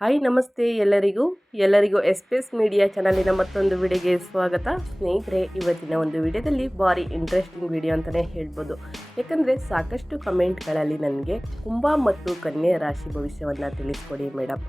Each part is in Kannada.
ಹಾಯ್ ನಮಸ್ತೆ ಎಲ್ಲರಿಗೂ. ಎಲ್ಲರಿಗೂ ಎಸ್ಪೆಸ್ ಮೀಡಿಯಾ ಚಾನಲಿನ ಮತ್ತೊಂದು ವಿಡಿಯೋಗೆ ಸ್ವಾಗತ. ಸ್ನೇಹಿತರೆ, ಇವತ್ತಿನ ಒಂದು ವಿಡಿಯೋದಲ್ಲಿ ಭಾರಿ ಇಂಟ್ರೆಸ್ಟಿಂಗ್ ವಿಡಿಯೋ ಅಂತಲೇ ಹೇಳ್ಬೋದು. ಯಾಕಂದರೆ ಸಾಕಷ್ಟು ಕಮೆಂಟ್ಗಳಲ್ಲಿ ನನಗೆ ಕುಂಭ ಮತ್ತು ಕನ್ಯೆ ರಾಶಿ ಭವಿಷ್ಯವನ್ನು ತಿಳಿಸ್ಕೊಡಿ ಮೇಡಮ್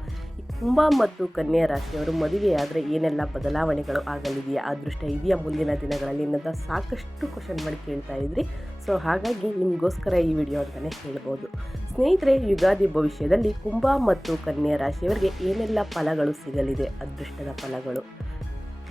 ಕುಂಭ ಮತ್ತು ಕನ್ಯೆ ರಾಶಿಯವರು ಮದುವೆಯಾದರೆ ಏನೆಲ್ಲ ಬದಲಾವಣೆಗಳು ಆಗಲಿದೆಯಾ? ಅದೃಷ್ಟ ಇದೆಯಾ? ಮುಂದಿನ ದಿನಗಳಲ್ಲಿ ಅನ್ನೋದ ಸಾಕಷ್ಟು ಕ್ವಶನ್ಗಳು ಕೇಳ್ತಾ ಇದ್ರಿ. ಸೊ ಹಾಗಾಗಿ ನಿಮಗೋಸ್ಕರ ಈ ವಿಡಿಯೋ ಅಂತಲೇ ಹೇಳ್ಬೋದು. ಸ್ನೇಹಿತರೆ, ಯುಗಾದಿ ಭವಿಷ್ಯದಲ್ಲಿ ಕುಂಭ ಮತ್ತು ಕನ್ಯಾ ರಾಶಿಯವರಿಗೆ ಏನೆಲ್ಲ ಫಲಗಳು ಸಿಗಲಿದೆ? ಅದೃಷ್ಟದ ಫಲಗಳು.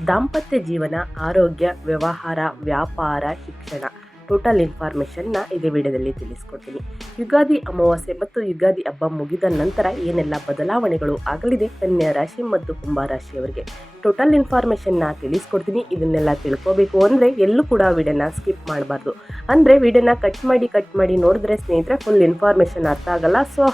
ದಾಂಪತ್ಯ ಜೀವನ, ಆರೋಗ್ಯ, ವ್ಯವಹಾರ, ವ್ಯಾಪಾರ, ಶಿಕ್ಷಣ. ಟೋಟಲ್ ಇನ್ಫಾರ್ಮೇಷನ್ನ ಇದೇ ವಿಡಿಯೋದಲ್ಲಿ ತಿಳಿಸ್ಕೊಡ್ತೀನಿ. ಯುಗಾದಿ ಅಮಾವಾಸ್ಯೆ ಮತ್ತು ಯುಗಾದಿ ಹಬ್ಬ ಮುಗಿದ ನಂತರ ಏನೆಲ್ಲ ಬದಲಾವಣೆಗಳು ಆಗಲಿದೆ ಕನ್ಯಾ ರಾಶಿ ಮತ್ತು ಕುಂಭ ರಾಶಿಯವರಿಗೆ? ಟೋಟಲ್ ಇನ್ಫಾರ್ಮೇಷನ್ನ ತಿಳಿಸ್ಕೊಡ್ತೀನಿ. ಇದನ್ನೆಲ್ಲ ತಿಳ್ಕೋಬೇಕು ಅಂದರೆ ಎಲ್ಲೂ ಕೂಡ ವಿಡಿಯೋನ ಸ್ಕಿಪ್ ಮಾಡಬಾರ್ದು. ಅಂದರೆ ವಿಡಿಯೋನ ಕಟ್ ಮಾಡಿ ಕಟ್ ಮಾಡಿ ನೋಡಿದ್ರೆ ಸ್ನೇಹಿತರೆ ಫುಲ್ ಇನ್ಫಾರ್ಮೇಷನ್ ಅರ್ಥ ಆಗಲ್ಲ. ಸೊ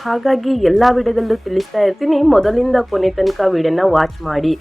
ಹಾಗಾಗಿ ಎಲ್ಲ ವಿಡಿಯೋದಲ್ಲೂ ತಿಳಿಸ್ತಾ ಇರ್ತೀನಿ. ಮೊದಲಿಂದ ಕೊನೆ ತನಕ ವಿಡಿಯೋನ ವಾಚ್ ಮಾಡಿ.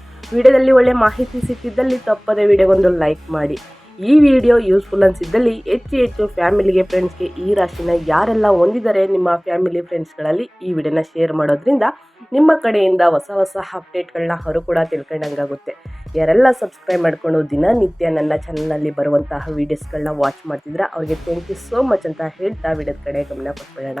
ವಿಡಿಯೋದಲ್ಲಿ ಒಳ್ಳೆ ಮಾಹಿತಿ ಸಿಕ್ಕಿದ್ದಲ್ಲಿ ತಪ್ಪದೆ ವಿಡಿಯೋಗೊಂದು ಲೈಕ್ ಮಾಡಿ. ಈ ವಿಡಿಯೋ ಯೂಸ್ಫುಲ್ ಅನಿಸಿದ್ದಲ್ಲಿ ಹೆಚ್ಚು ಹೆಚ್ಚು ಫ್ಯಾಮಿಲಿಗೆ ಫ್ರೆಂಡ್ಸ್ಗೆ ಈ ರಾಶಿನ ಯಾರೆಲ್ಲ ಹೊಂದಿದ್ದಾರೆ ನಿಮ್ಮ ಫ್ಯಾಮಿಲಿ ಫ್ರೆಂಡ್ಸ್ಗಳಲ್ಲಿ ಈ ವಿಡಿಯೋನ ಶೇರ್ ಮಾಡೋದ್ರಿಂದ ನಿಮ್ಮ ಕಡೆಯಿಂದ ಹೊಸ ಹೊಸ ಅಪ್ಡೇಟ್ಗಳನ್ನ ಹೊರ ಕೂಡ ತಿಳ್ಕೊಂಡಂಗಾಗುತ್ತೆ. ಯಾರೆಲ್ಲ ಸಬ್ಸ್ಕ್ರೈಬ್ ಮಾಡಿಕೊಂಡು ದಿನನಿತ್ಯ ನನ್ನ ಚಾನಲ್ನಲ್ಲಿ ಬರುವಂತಹ ವೀಡಿಯೋಸ್ಗಳನ್ನ ವಾಚ್ ಮಾಡ್ತಿದ್ರೆ ಅವ್ರಿಗೆ ಥ್ಯಾಂಕ್ ಯು ಸೋ ಮಚ್ ಅಂತ ಹೇಳ್ತಾ ವಿಡಿಯೋದ ಕಡೆ ಗಮನ ಕೊಟ್ಬಿಡೋಣ.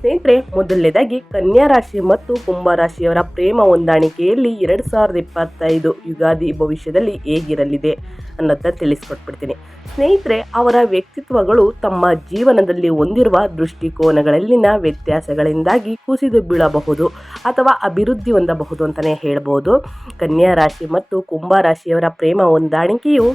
ಸ್ನೇಹಿತರೆ, ಮೊದಲನೇದಾಗಿ ಕನ್ಯಾ ರಾಶಿ ಮತ್ತು ಕುಂಭ ರಾಶಿಯವರ ಪ್ರೇಮ ಹೊಂದಾಣಿಕೆಯಲ್ಲಿ ಎರಡು ಸಾವಿರದ ಇಪ್ಪತ್ತೈದು ಯುಗಾದಿ ಭವಿಷ್ಯದಲ್ಲಿ ಹೇಗಿರಲಿದೆ ಅನ್ನೋದನ್ನ ತಿಳಿಸ್ಕೊಟ್ಬಿಡ್ತೀನಿ. ಸ್ನೇಹಿತರೆ, ಅವರ ವ್ಯಕ್ತಿತ್ವಗಳು ತಮ್ಮ ಜೀವನದಲ್ಲಿ ಹೊಂದಿರುವ ದೃಷ್ಟಿಕೋನಗಳಲ್ಲಿನ ವ್ಯತ್ಯಾಸಗಳಿಂದಾಗಿ ಕುಸಿದು ಬೀಳಬಹುದು ಅಥವಾ ಅಭಿವೃದ್ಧಿ ಹೊಂದಬಹುದು ಅಂತಲೇ ಹೇಳ್ಬೋದು. ಕನ್ಯಾ ರಾಶಿ ಮತ್ತು ಕುಂಭ ರಾಶಿಯವರ ಪ್ರೇಮ ಹೊಂದಾಣಿಕೆಯು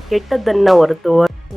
ಕೆಟ್ಟದ್ದನ್ನು ಹೊರತು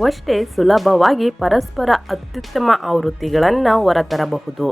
ಅಷ್ಟೇ ಸುಲಭವಾಗಿ ಪರಸ್ಪರ ಅತ್ಯುತ್ತಮ ಆವೃತ್ತಿಗಳನ್ನು ಹೊರತರಬಹುದು.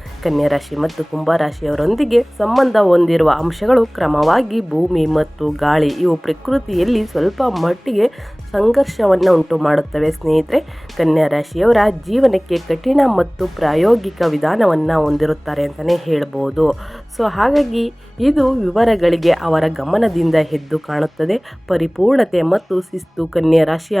ರಾಶಿ ಮತ್ತು ಕುಂಭ ರಾಶಿಯವರೊಂದಿಗೆ ಸಂಬಂಧ ಹೊಂದಿರುವ ಅಂಶಗಳು ಕ್ರಮವಾಗಿ ಭೂಮಿ ಮತ್ತು ಗಾಳಿ, ಇವು ಪ್ರಕೃತಿಯಲ್ಲಿ ಸ್ವಲ್ಪ ಮಟ್ಟಿಗೆ ಸಂಘರ್ಷವನ್ನು ಉಂಟು ಮಾಡುತ್ತವೆ. ಸ್ನೇಹಿತರೆ ಕನ್ಯಾ ರಾಶಿಯವರ ಜೀವನಕ್ಕೆ ಕಠಿಣ ಮತ್ತು ಪ್ರಾಯೋಗಿಕ ವಿಧಾನವನ್ನು ಹೊಂದಿರುತ್ತಾರೆ ಅಂತಲೇ ಹೇಳ್ಬೋದು. ಸೊ, ಹಾಗಾಗಿ ಇದು ವಿವರಗಳಿಗೆ ಅವರ ಗಮನದಿಂದ ಎದ್ದು ಕಾಣುತ್ತದೆ. ಪರಿಪೂರ್ಣತೆ ಮತ್ತು ಶಿಸ್ತು ಕನ್ಯಾ ರಾಶಿಯ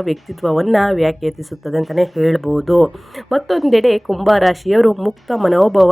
ವ್ಯಕ್ತಿತ್ವವನ್ನು ವ್ಯಾಖ್ಯಾತಿಸುತ್ತದೆ ಅಂತಲೇ ಹೇಳ್ಬೋದು. ಮತ್ತೊಂದೆಡೆ ಕುಂಭ ರಾಶಿಯವರು ಮುಕ್ತ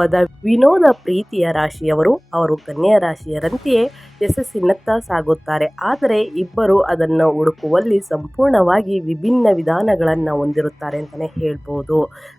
ಮನೋಭಾವದ ವಿನೋದ ಪ್ರೀತಿಯ ರಾಶಿಯವರು ಅವರು ಕನ್ಯಾ ರಾಶಿಯರಂತೆಯೇ ಯಶಸ್ಸಿನತ್ತ ಸಾಗುತ್ತಾರೆ. ಆದರೆ ಇಬ್ಬರು ಅದನ್ನು ಹುಡುಕುವಲ್ಲಿ ಸಂಪೂರ್ಣವಾಗಿ ವಿಭಿನ್ನ ವಿಧಾನಗಳನ್ನು ಹೊಂದಿರುತ್ತಾರೆ ಅಂತಲೇ ಹೇಳ್ಬೋದು.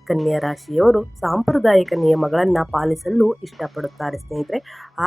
ಕನ್ಯಾ ರಾಶಿಯವರು ಸಾಂಪ್ರದಾಯಿಕ ನಿಯಮಗಳನ್ನು ಪಾಲಿಸಲು ಇಷ್ಟಪಡುತ್ತಾರೆ ಸ್ನೇಹಿತರೆ.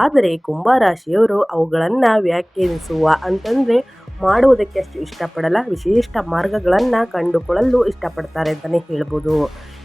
ಆದರೆ ಕುಂಭ ರಾಶಿಯವರು ಅವುಗಳನ್ನು ವ್ಯಾಖ್ಯಾನಿಸುವ ಅಂತಂದರೆ ಮಾಡುವುದಕ್ಕೆ ಅಷ್ಟು ಇಷ್ಟಪಡಲ್ಲ. ವಿಶಿಷ್ಟ ಮಾರ್ಗಗಳನ್ನು ಕಂಡುಕೊಳ್ಳಲು ಇಷ್ಟಪಡ್ತಾರೆ ಅಂತಲೇ ಹೇಳ್ಬೋದು.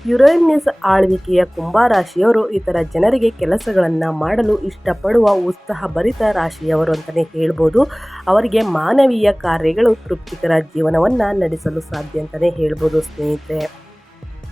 ಯುರೇನಿಯಸ್ ಆಳ್ವಿಕೆಯ ಕುಂಭರಾಶಿಯವರು ಇತರ ಜನರಿಗೆ ಕೆಲಸಗಳನ್ನು ಮಾಡಲು ಇಷ್ಟಪಡುವ ಉತ್ಸಾಹಭರಿತ ರಾಶಿಯವರು ಅಂತಲೇ ಹೇಳ್ಬೋದು. ಅವರಿಗೆ ಮಾನವೀಯ ಕಾರ್ಯಗಳು ತೃಪ್ತಿಕರ ಜೀವನವನ್ನು ನಡೆಸಲು ಸಾಧ್ಯ ಅಂತಲೇ ಹೇಳ್ಬೋದು ಸ್ನೇಹಿತರೆ.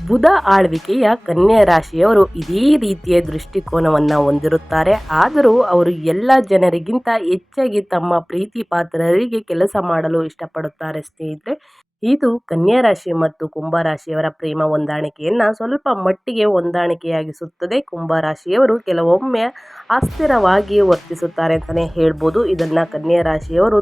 ಬುಧ ಆಳ್ವಿಕೆಯ ಕನ್ಯಾ ರಾಶಿಯವರು ಇದೇ ರೀತಿಯ ದೃಷ್ಟಿಕೋನವನ್ನು ಹೊಂದಿರುತ್ತಾರೆ. ಆದರೂ ಅವರು ಎಲ್ಲ ಜನರಿಗಿಂತ ಹೆಚ್ಚಾಗಿ ತಮ್ಮ ಪ್ರೀತಿ ಪಾತ್ರರಿಗೆ ಕೆಲಸ ಮಾಡಲು ಇಷ್ಟಪಡುತ್ತಾರೆ ಸ್ನೇಹಿತರೆ. ಇದು ಕನ್ಯಾ ರಾಶಿ ಮತ್ತು ಕುಂಭ ರಾಶಿಯವರ ಪ್ರೇಮ ಹೊಂದಾಣಿಕೆಯನ್ನು ಸ್ವಲ್ಪ ಮಟ್ಟಿಗೆ ಹೊಂದಾಣಿಕೆಯಾಗಿಸುತ್ತದೆ. ಕುಂಭ ರಾಶಿಯವರು ಕೆಲವೊಮ್ಮೆ ಅಸ್ಥಿರವಾಗಿ ವರ್ತಿಸುತ್ತಾರೆ ಅಂತಲೇ ಹೇಳ್ಬೋದು. ಇದನ್ನು ಕನ್ಯಾ ರಾಶಿಯವರು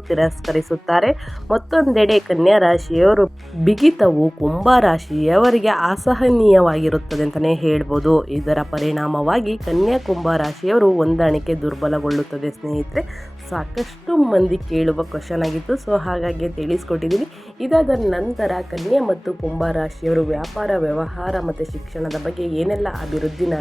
ತಿರಸ್ಕರಿಸುತ್ತಾರೆ. ಮತ್ತೊಂದೆಡೆ ಕನ್ಯಾ ರಾಶಿಯವರು ಬಿಗಿತವು ಕುಂಭ ರಾಶಿಯವರಿಗೆ ಅಸಹನೀಯವಾಗಿರುತ್ತದೆ ಅಂತಲೇ ಹೇಳ್ಬೋದು. ಇದರ ಪರಿಣಾಮವಾಗಿ ಕನ್ಯಾ ಕುಂಭ ರಾಶಿಯವರು ಹೊಂದಾಣಿಕೆ ದುರ್ಬಲಗೊಳ್ಳುತ್ತದೆ ಸ್ನೇಹಿತರೆ. ಸಾಕಷ್ಟು ಮಂದಿ ಕೇಳುವ ಕ್ವಶನ್ ಆಗಿತ್ತು. ಸೊ, ಹಾಗಾಗಿ ತಿಳಿಸ್ಕೊಟ್ಟಿದ್ದೀನಿ ಇದಾದ ನಂತರ ಕನ್ಯಾ ಮತ್ತು ಕುಂಭ ರಾಶಿಯವರು ವ್ಯಾಪಾರ, ವ್ಯವಹಾರ ಮತ್ತು ಶಿಕ್ಷಣದ ಬಗ್ಗೆ ಏನೆಲ್ಲ ಅಭಿವೃದ್ಧಿನ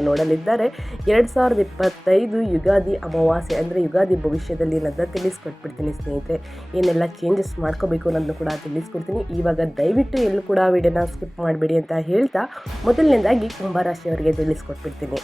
ನೋಡಲಿದ್ದಾರೆ? ಎರಡು ಸಾವಿರದ ಇಪ್ಪತ್ತೈದು ಯುಗಾದಿ ಅಮಾವಾಸ್ಯೆ ಅಂದರೆ ಯುಗಾದಿ ಭವಿಷ್ಯದಲ್ಲಿ ನನ್ನ ತಿಳಿಸ್ಕೊಟ್ಬಿಡ್ತೀನಿ ಸ್ನೇಹಿತರೆ. ಏನೆಲ್ಲ ಚೇಂಜಸ್ ಮಾಡ್ಕೋಬೇಕು ಅನ್ನೋದನ್ನು ಕೂಡ ತಿಳಿಸ್ಕೊಡ್ತೀನಿ. ಇವಾಗ ದಯವಿಟ್ಟು ಎಲ್ಲೂ ಕೂಡ ವಿಡಿಯೋನ ಸ್ಕಿಪ್ ಮಾಡಬೇಡಿ ಅಂತ ಹೇಳ್ತಾ ಮೊದಲನೇದಾಗಿ ಕುಂಭರಾಶಿಯವರಿಗೆ ತಿಳಿಸ್ಕೊಟ್ಬಿಡ್ತೀನಿ.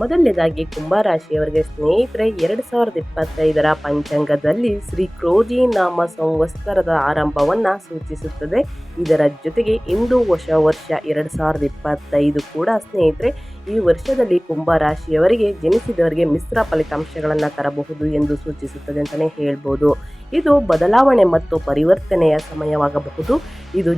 ಮೊದಲನೇದಾಗಿ ಕುಂಭರಾಶಿಯವರಿಗೆ ಸ್ನೇಹಿತರೆ, ಎರಡು ಸಾವಿರದ ಇಪ್ಪತ್ತೈದರ ಪಂಚಾಂಗದಲ್ಲಿ ಶ್ರೀ ಕ್ರೋಜಿ ನಾಮ ಸಂವತ್ಸರದ ಆರಂಭವನ್ನು ಸೂಚಿಸುತ್ತದೆ. ಇದರ ಜೊತೆಗೆ ಇಂದು ಹೊಸ ವರ್ಷ ಎರಡು ಸಾವಿರದ ಇಪ್ಪತ್ತೈದು ಕೂಡ ಸ್ನೇಹಿತರೆ, ಈ ವರ್ಷದಲ್ಲಿ ಕುಂಭ ರಾಶಿಯವರಿಗೆ ಜನಿಸಿದವರಿಗೆ ಮಿಶ್ರ ಫಲಿತಾಂಶಗಳನ್ನು ತರಬಹುದು ಎಂದು ಸೂಚಿಸುತ್ತದೆ ಅಂತಲೇ ಹೇಳ್ಬೋದು. ಇದು ಬದಲಾವಣೆ ಮತ್ತು ಪರಿವರ್ತನೆಯ ಸಮಯವಾಗಬಹುದು. ಇದು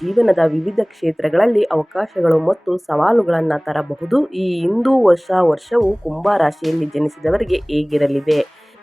ಜೀವನದ ವಿವಿಧ ಕ್ಷೇತ್ರಗಳಲ್ಲಿ ಅವಕಾಶಗಳು ಮತ್ತು ಸವಾಲುಗಳನ್ನು ತರಬಹುದು. ಈ ಹಿಂದೂ ವರ್ಷ ವರ್ಷವು ಕುಂಭ ರಾಶಿಯಲ್ಲಿ ಜನಿಸಿದವರಿಗೆ ಹೇಗಿರಲಿದೆ?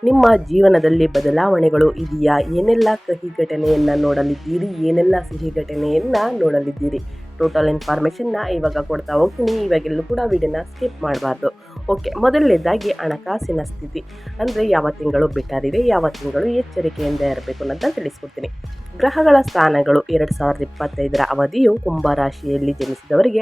ನಿಮ್ಮ ಜೀವನದಲ್ಲಿ ಬದಲಾವಣೆಗಳು ಇದೆಯಾ? ಏನೆಲ್ಲ ಕಹಿ ಘಟನೆಯನ್ನು ನೋಡಲಿದ್ದೀರಿ? ಏನೆಲ್ಲ ಸಿಹಿ ಘಟನೆಯನ್ನು ನೋಡಲಿದ್ದೀರಿ? ಟೋಟಲ್ ಇನ್ಫಾರ್ಮೇಷನ್ನ ಇವಾಗ ಕೊಡ್ತಾ ಹೋಗ್ತೀನಿ. ಇವಾಗೆಲ್ಲೂ ಕೂಡ ವಿಡಿಯೋನ ಸ್ಕಿಪ್ ಮಾಡಬಾರ್ದು. ಓಕೆ, ಮೊದಲನೇದಾಗಿ ಹಣಕಾಸಿನ ಸ್ಥಿತಿ. ಅಂದರೆ ಯಾವ ತಿಂಗಳು ಬಿಟ್ಟಾರಿದೆ ಯಾವ ತಿಂಗಳು ಎಚ್ಚರಿಕೆಯಿಂದ ಇರಬೇಕು ಅನ್ನೋದನ್ನ ತಿಳಿಸ್ಕೊಡ್ತೀನಿ. ಗ್ರಹಗಳ ಸ್ಥಾನಗಳು, ಎರಡು ಸಾವಿರದ ಇಪ್ಪತ್ತೈದರ ಅವಧಿಯು ಕುಂಭ ರಾಶಿಯಲ್ಲಿ ಜನಿಸಿದವರಿಗೆ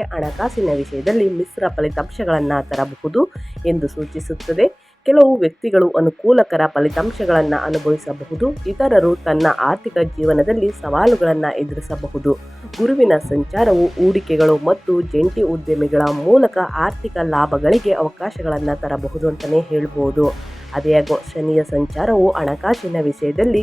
ಹಣಕಾಸಿನ ವಿಷಯದಲ್ಲಿ ಮಿಶ್ರ ಫಲಿತಾಂಶಗಳನ್ನು ತರಬಹುದು ಎಂದು ಸೂಚಿಸುತ್ತದೆ. ಕೆಲವು ವ್ಯಕ್ತಿಗಳು ಅನುಕೂಲಕರ ಫಲಿತಾಂಶಗಳನ್ನು ಅನುಭವಿಸಬಹುದು. ಇತರರು ತನ್ನ ಆರ್ಥಿಕ ಜೀವನದಲ್ಲಿ ಸವಾಲುಗಳನ್ನು ಎದುರಿಸಬಹುದು. ಗುರುವಿನ ಸಂಚಾರವು ಹೂಡಿಕೆಗಳು ಮತ್ತು ಜಂಟಿ ಉದ್ಯಮಿಗಳ ಮೂಲಕ ಆರ್ಥಿಕ ಲಾಭಗಳಿಗೆ ಅವಕಾಶಗಳನ್ನು ತರಬಹುದು ಅಂತಲೇ ಹೇಳ್ಬೋದು. ಅದೇ ಶನಿಯ ಸಂಚಾರವು ಹಣಕಾಸಿನ ವಿಷಯದಲ್ಲಿ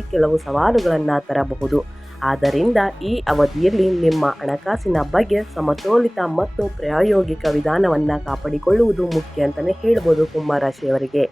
ಕೆಲವು ಸವಾಲುಗಳನ್ನು ತರಬಹುದು. ಆದ್ದರಿಂದ ಈ ಅವಧಿಯಲ್ಲಿ ನಿಮ್ಮ ಹಣಕಾಸಿನ ಬಗ್ಗೆ ಸಮತೋಲಿತ ಮತ್ತು ಪ್ರಾಯೋಗಿಕ ವಿಧಾನವನ್ನು ಕಾಪಾಡಿಕೊಳ್ಳುವುದು ಮುಖ್ಯ ಅಂತಲೇ ಹೇಳ್ಬೋದು ಕುಂಭರಾಶಿಯವರಿಗೆ.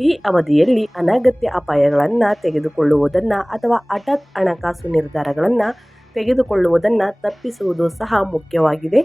ಈ ಅವಧಿಯಲ್ಲಿ ಅನಗತ್ಯ ಅಪಾಯಗಳನ್ನು ತೆಗೆದುಕೊಳ್ಳುವುದನ್ನು ಅಥವಾ ಹಠಾತ್ ಹಣಕಾಸು ನಿರ್ಧಾರಗಳನ್ನು ತೆಗೆದುಕೊಳ್ಳುವುದನ್ನು ತಪ್ಪಿಸುವುದು ಸಹ ಮುಖ್ಯವಾಗಿದೆ.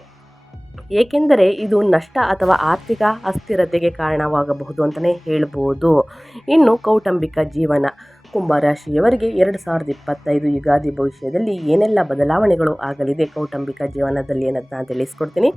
ಏಕೆಂದರೆ ಇದು ನಷ್ಟ ಅಥವಾ ಆರ್ಥಿಕ ಅಸ್ಥಿರತೆಗೆ ಕಾರಣವಾಗಬಹುದು ಅಂತಲೇ ಹೇಳ್ಬೋದು. ಇನ್ನು ಕೌಟುಂಬಿಕ ಜೀವನ. ಕುಂಭರಾಶಿಯವರಿಗೆ ಎರಡು ಸಾವಿರದ ಇಪ್ಪತ್ತೈದು ಯುಗಾದಿ ಭವಿಷ್ಯದಲ್ಲಿ ಏನೆಲ್ಲ ಬದಲಾವಣೆಗಳು ಆಗಲಿದೆ ಕೌಟುಂಬಿಕ ಜೀವನದಲ್ಲಿ ಅನ್ನೋದನ್ನ ತಿಳಿಸ್ಕೊಡ್ತೀನಿ.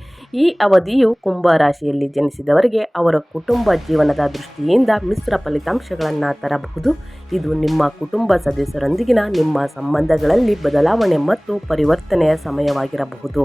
ಈ ಅವಧಿಯು ಕುಂಭ ರಾಶಿಯಲ್ಲಿ ಜನಿಸಿದವರಿಗೆ ಅವರ ಕುಟುಂಬ ಜೀವನದ ದೃಷ್ಟಿಯಿಂದ ಮಿಶ್ರ ಫಲಿತಾಂಶಗಳನ್ನು ತರಬಹುದು. ಇದು ನಿಮ್ಮ ಕುಟುಂಬ ಸದಸ್ಯರೊಂದಿಗಿನ ನಿಮ್ಮ ಸಂಬಂಧಗಳಲ್ಲಿ ಬದಲಾವಣೆ ಮತ್ತು ಪರಿವರ್ತನೆಯ ಸಮಯವಾಗಿರಬಹುದು.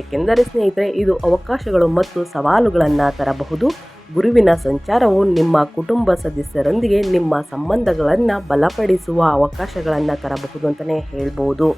ಏಕೆಂದರೆ ಸ್ನೇಹಿತರೆ, ಇದು ಅವಕಾಶಗಳು ಮತ್ತು ಸವಾಲುಗಳನ್ನು ತರಬಹುದು. ಗುರುವಿನ ಸಂಚಾರವು ನಿಮ್ಮ ಕುಟುಂಬ ಸದಸ್ಯರೊಂದಿಗೆ ನಿಮ್ಮ ಸಂಬಂಧಗಳನ್ನು ಬಲಪಡಿಸುವ ಅವಕಾಶಗಳನ್ನು ತರಬಹುದು ಅಂತಲೇ ಹೇಳ್ಬೋದು.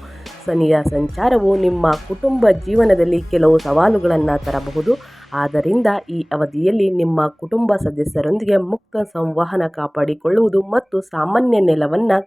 ಶನಿಯ ಸಂಚಾರವು ನಿಮ್ಮ ಕುಟುಂಬ ಜೀವನದಲ್ಲಿ ಕೆಲವು ಸವಾಲುಗಳನ್ನು ತರಬಹುದು. ಆದ್ದರಿಂದ ಈ ಅವಧಿಯಲ್ಲಿ ನಿಮ್ಮ ಕುಟುಂಬ ಸದಸ್ಯರೊಂದಿಗೆ ಮುಕ್ತ ಸಂವಹನ ಕಾಪಾಡಿಕೊಳ್ಳುವುದು ಮತ್ತು ಸಾಮಾನ್ಯ ನೆಲವನ್ನು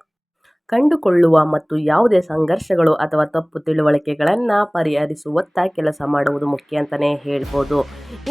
ಕಂಡುಕೊಳ್ಳುವ ಮತ್ತು ಯಾವುದೇ ಸಂಘರ್ಷಗಳು ಅಥವಾ ತಪ್ಪು ತಿಳುವಳಿಕೆಗಳನ್ನು ಪರಿಹರಿಸುವತ್ತ ಕೆಲಸ ಮಾಡುವುದು ಮುಖ್ಯ ಅಂತಲೇ ಹೇಳ್ಬೋದು.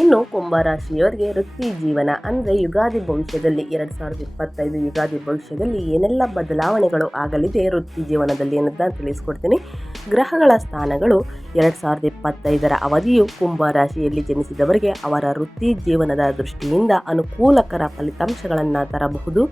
ಇನ್ನು ಕುಂಭರಾಶಿಯವರಿಗೆ ವೃತ್ತಿ ಜೀವನ ಅಂದರೆ ಯುಗಾದಿ ಭವಿಷ್ಯದಲ್ಲಿ ಎರಡು ಸಾವಿರದ ಇಪ್ಪತ್ತೈದು ಯುಗಾದಿ ಭವಿಷ್ಯದಲ್ಲಿ ಏನೆಲ್ಲ ಬದಲಾವಣೆಗಳು ಆಗಲಿದೆ ವೃತ್ತಿ ಜೀವನದಲ್ಲಿ ಅನ್ನೋದನ್ನ ತಿಳಿಸ್ಕೊಡ್ತೀನಿ. ಗ್ರಹಗಳ ಸ್ಥಾನಗಳು ಎರಡು ಸಾವಿರದ ಇಪ್ಪತ್ತೈದರ ಅವಧಿಯು ಕುಂಭ ರಾಶಿಯಲ್ಲಿ ಜನಿಸಿದವರಿಗೆ ಅವರ ವೃತ್ತಿ ಜೀವನದ ದೃಷ್ಟಿಯಿಂದ ಅನುಕೂಲಕರ ಫಲಿತಾಂಶಗಳನ್ನು ತರಬಹುದು.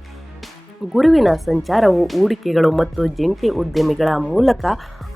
ಗುರುವಿನ ಸಂಚಾರವು ಹೂಡಿಕೆಗಳು ಮತ್ತು ಜಂಟಿ ಉದ್ಯಮಿಗಳ ಮೂಲಕ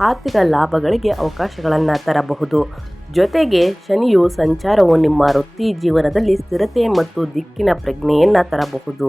ಆರ್ಥಿಕ ಲಾಭಗಳಿಗೆ ಅವಕಾಶಗಳನ್ನು ತರಬಹುದು. ಜೊತೆಗೆ ಶನಿಯು ಸಂಚಾರವು ನಿಮ್ಮ ವೃತ್ತಿ ಜೀವನದಲ್ಲಿ ಸ್ಥಿರತೆ ಮತ್ತು ದಿಕ್ಕಿನ ಪ್ರಜ್ಞೆಯನ್ನು ತರಬಹುದು.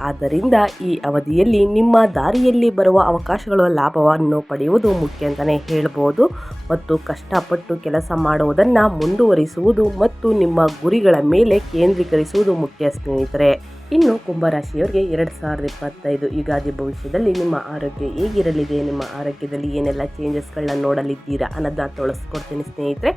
ಆದ್ದರಿಂದ ಈ ಅವಧಿಯಲ್ಲಿ ನಿಮ್ಮ ದಾರಿಯಲ್ಲಿ ಬರುವ ಅವಕಾಶಗಳ ಲಾಭವನ್ನು ಪಡೆಯುವುದು ಮುಖ್ಯ ಅಂತಲೇ ಹೇಳ್ಬೋದು ಮತ್ತು ಕಷ್ಟಪಟ್ಟು ಕೆಲಸ ಮಾಡುವುದನ್ನು ಮುಂದುವರಿಸುವುದು ಮತ್ತು ನಿಮ್ಮ ಗುರಿಗಳ ಮೇಲೆ ಕೇಂದ್ರೀಕರಿಸುವುದು ಮುಖ್ಯ ಸ್ನೇಹಿತರೆ. ಇನ್ನು ಕುಂಭರಾಶಿಯವರಿಗೆ ಎರಡು ಸಾವಿರದ ಇಪ್ಪತ್ತೈದು ಯುಗಾದಿ ಭವಿಷ್ಯದಲ್ಲಿ ನಿಮ್ಮ ಆರೋಗ್ಯ ಹೇಗಿರಲಿದೆ, ನಿಮ್ಮ ಆರೋಗ್ಯದಲ್ಲಿ ಏನೆಲ್ಲ ಚೇಂಜಸ್ಗಳನ್ನ ನೋಡಲಿದ್ದೀರಾ ಅನ್ನೋದನ್ನ ತೊಳಸ್ಕೊಡ್ತೀನಿ ಸ್ನೇಹಿತರೆ.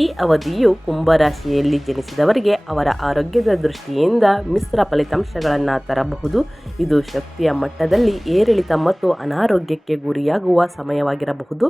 ಈ ಅವಧಿಯು ಕುಂಭರಾಶಿಯಲ್ಲಿ ಜನಿಸಿದವರಿಗೆ ಅವರ ಆರೋಗ್ಯದ ದೃಷ್ಟಿಯಿಂದ ಮಿಶ್ರ ಫಲಿತಾಂಶಗಳನ್ನು ತರಬಹುದು. ಇದು ಶಕ್ತಿಯ ಮಟ್ಟದಲ್ಲಿ ಏರಿಳಿತ ಮತ್ತು ಅನಾರೋಗ್ಯಕ್ಕೆ ಗುರಿಯಾಗುವ ಸಮಯವಾಗಿರಬಹುದು.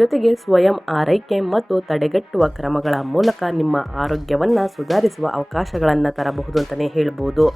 ಜೊತೆಗೆ ಸ್ವಯಂ ಆರೈಕೆ ಮತ್ತು ತಡೆಗಟ್ಟುವ ಕ್ರಮಗಳ ಮೂಲಕ ನಿಮ್ಮ ಆರೋಗ್ಯವನ್ನು ಸುಧಾರಿಸುವ ಅವಕಾಶಗಳನ್ನು ತರಬಹುದು ಅಂತಲೇ ಹೇಳ್ಬೋದು.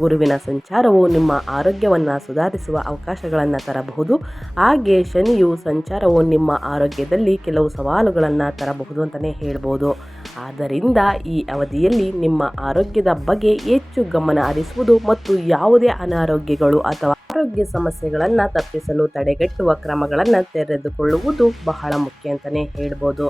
ಗುರುವಿನ ಸಂಚಾರವು ನಿಮ್ಮ ಆರೋಗ್ಯವನ್ನು ಸುಧಾರಿಸುವ ಅವಕಾಶಗಳನ್ನು ತರಬಹುದು. ಹಾಗೆ ಶನಿಯು ಸಂಚಾರವು ನಿಮ್ಮ ಆರೋಗ್ಯದಲ್ಲಿ ಕೆಲವು ಸವಾಲುಗಳನ್ನು ತರಬಹುದು ಅಂತಲೇ ಹೇಳ್ಬೋದು. ಆದ್ದರಿಂದ ಈ ಅವಧಿಯಲ್ಲಿ ನಿಮ್ಮ ಆರೋಗ್ಯದ ಬಗ್ಗೆ ಹೆಚ್ಚು ಗಮನ ಹರಿಸುವುದು ಮತ್ತು ಯಾವುದೇ ಅನಾರೋಗ್ಯಗಳು ಅಥವಾ ಆರೋಗ್ಯ ಸಮಸ್ಯೆಗಳನ್ನು ತಪ್ಪಿಸಲು ತಡೆಗಟ್ಟುವ ಕ್ರಮಗಳನ್ನು ತೆರೆದುಕೊಳ್ಳುವುದು ಬಹಳ ಮುಖ್ಯ ಅಂತಲೇ ಹೇಳ್ಬೋದು.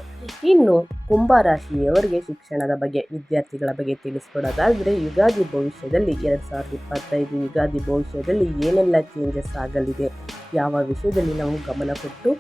ಇನ್ನು ಕುಂಭ ರಾಶಿಯವರಿಗೆ ಶಿಕ್ಷಣದ ಬಗ್ಗೆ, ವಿದ್ಯಾರ್ಥಿಗಳ ಬಗ್ಗೆ ತಿಳಿಸ್ಕೊಡೋದಾದರೆ ಯುಗಾದಿ ಭವಿಷ್ಯದಲ್ಲಿ ಎರಡು ಸಾವಿರದ ಇಪ್ಪತ್ತೈದು ಯುಗಾದಿ ಭವಿಷ್ಯದಲ್ಲಿ ಏನೆಲ್ಲ ಚೇಂಜಸ್ ಆಗಲಿದೆ, ಯಾವ ವಿಷಯದಲ್ಲಿ ನಾವು ಗಮನ ಕೊಟ್ಟು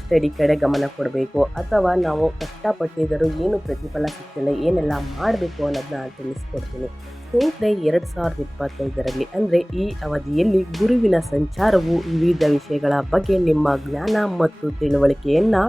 ಸ್ಟಡಿ ಕಡೆ ಗಮನ ಕೊಡಬೇಕು. ಅಥವಾ ನಾವು ಕಷ್ಟಪಟ್ಟಿದ್ದರೂ ಏನು ಪ್ರತಿಫಲ ಸಿಗ್ತಿಲ್ಲ, ಏನೆಲ್ಲ ಮಾಡಬೇಕು ಅನ್ನೋದನ್ನ ತಿಳಿಸ್ಕೊಡ್ತೀನಿ. ಸ್ನೇಹಿತರೆ, ಎರಡು ಸಾವಿರದ ಇಪ್ಪತ್ತೈದರಲ್ಲಿ ಅಂದರೆ ಈ ಅವಧಿಯಲ್ಲಿ ಗುರುವಿನ ಸಂಚಾರವು ವಿವಿಧ ವಿಷಯಗಳ ಬಗ್ಗೆ ನಿಮ್ಮ ಜ್ಞಾನ ಮತ್ತು ತಿಳುವಳಿಕೆಯನ್ನು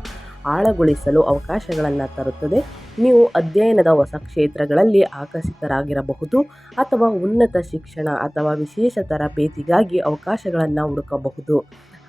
ಆಳಗೊಳಿಸಲು ಅವಕಾಶಗಳನ್ನು ತರುತ್ತದೆ. ನೀವು ಅಧ್ಯಯನದ ಹೊಸ ಕ್ಷೇತ್ರಗಳಲ್ಲಿ ಆಕರ್ಷಿತರಾಗಿರಬಹುದು ಅಥವಾ ಉನ್ನತ ಶಿಕ್ಷಣ ಅಥವಾ ವಿಶೇಷ ತರಬೇತಿಗಾಗಿ ಅವಕಾಶಗಳನ್ನು ಹುಡುಕಬಹುದು.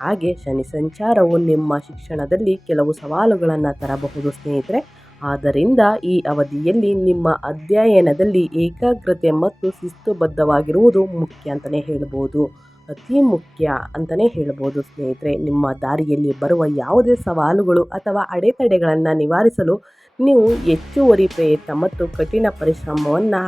ಹಾಗೆ ಶನಿ ಸಂಚಾರವು ನಿಮ್ಮ ಶಿಕ್ಷಣದಲ್ಲಿ ಕೆಲವು ಸವಾಲುಗಳನ್ನು ತರಬಹುದು, ಸ್ನೇಹಿತರೆ. ಆದ್ದರಿಂದ ಈ ಅವಧಿಯಲ್ಲಿ ನಿಮ್ಮ ಅಧ್ಯಯನದಲ್ಲಿ ಏಕಾಗ್ರತೆ ಮತ್ತು ಶಿಸ್ತುಬದ್ಧವಾಗಿರುವುದು ಮುಖ್ಯ ಅಂತಲೇ ಹೇಳ್ಬೋದು. ಅತಿ ಮುಖ್ಯ ಅಂತಲೇ ಹೇಳ್ಬೋದು, ಸ್ನೇಹಿತರೆ. ನಿಮ್ಮ ದಾರಿಯಲ್ಲಿ ಬರುವ ಯಾವುದೇ ಸವಾಲುಗಳು ಅಥವಾ ಅಡೆತಡೆಗಳನ್ನು ನಿವಾರಿಸಲು ನೀವು ಹೆಚ್ಚುವರಿ ಪ್ರಯತ್ನ ಮತ್ತು ಕಠಿಣ ಪರಿಶ್ರಮವನ್ನು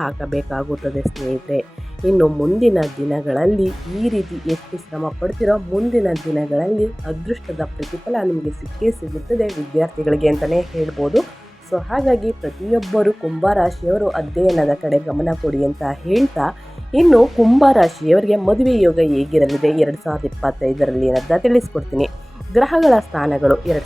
ಹಾಕಬೇಕಾಗುತ್ತದೆ, ಸ್ನೇಹಿತರೆ. ಇನ್ನು ಮುಂದಿನ ದಿನಗಳಲ್ಲಿ ಈ ರೀತಿ ಎಷ್ಟು ಶ್ರಮ ಪಡ್ತಿರೋ ಮುಂದಿನ ದಿನಗಳಲ್ಲಿ ಅದೃಷ್ಟದ ಪ್ರತಿಫಲ ನಿಮಗೆ ಸಿಕ್ಕೇ ಸಿಗುತ್ತದೆ ವಿದ್ಯಾರ್ಥಿಗಳಿಗೆ ಅಂತಲೇ ಹೇಳ್ಬೋದು. ಸೊ, ಹಾಗಾಗಿ ಪ್ರತಿಯೊಬ್ಬರು ಕುಂಭರಾಶಿಯವರು ಅಧ್ಯಯನದ ಕಡೆ ಗಮನ ಕೊಡಿ ಅಂತ ಹೇಳ್ತಾ, ಇನ್ನು ಕುಂಭರಾಶಿಯವರಿಗೆ ಮದುವೆ ಯೋಗ ಹೇಗಿರಲಿದೆ ಎರಡು ಸಾವಿರದ ಇಪ್ಪತ್ತೈದರಲ್ಲಿ ಏನಂತ ತಿಳಿಸ್ಕೊಡ್ತೀನಿ. ಗ್ರಹಗಳ ಸ್ಥಾನಗಳು ಎರಡು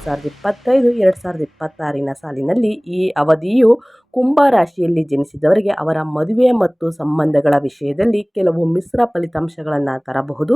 ಸಾವಿರದ ಇಪ್ಪತ್ತೈದು, ಎರಡು ಸಾವಿರದ ಇಪ್ಪತ್ತಾರಿನ ಸಾಲಿನಲ್ಲಿ ಈ ಅವಧಿಯು ಕುಂಭ ರಾಶಿಯಲ್ಲಿ ಜನಿಸಿದವರಿಗೆ ಅವರ ಮದುವೆ ಮತ್ತು ಸಂಬಂಧಗಳ ವಿಷಯದಲ್ಲಿ ಕೆಲವು ಮಿಶ್ರ ಫಲಿತಾಂಶಗಳನ್ನು ತರಬಹುದು.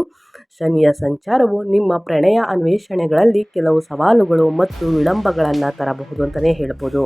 ಶನಿಯ ಸಂಚಾರವು ನಿಮ್ಮ ಪ್ರಣಯ ಅನ್ವೇಷಣೆಗಳಲ್ಲಿ ಕೆಲವು ಸವಾಲುಗಳು ಮತ್ತು ವಿಳಂಬಗಳನ್ನು ತರಬಹುದು ಅಂತಲೇ ಹೇಳ್ಬೋದು.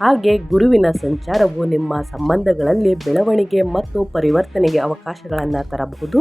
ಹಾಗೆ ಗುರುವಿನ ಸಂಚಾರವು ನಿಮ್ಮ ಸಂಬಂಧಗಳಲ್ಲಿ ಬೆಳವಣಿಗೆ ಮತ್ತು ಪರಿವರ್ತನೆಗೆ ಅವಕಾಶಗಳನ್ನು ತರಬಹುದು.